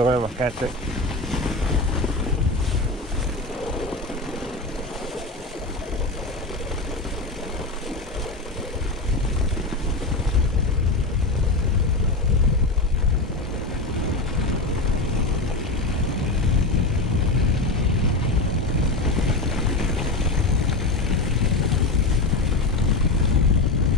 so I must catch it.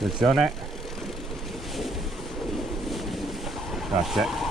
Attenzione. Grazie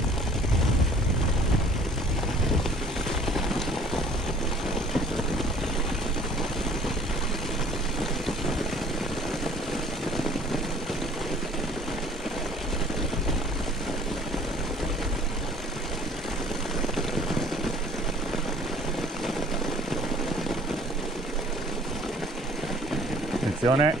attenzione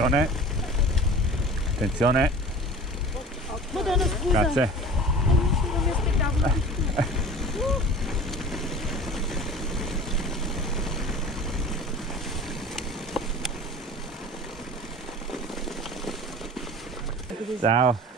Attenzione. Attenzione. Madonna scusa. Grazie. Non mi aspettavo. Ciao.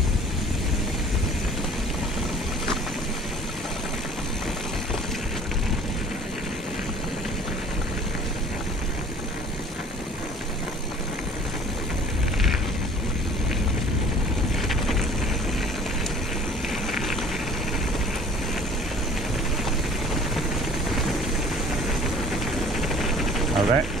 All right.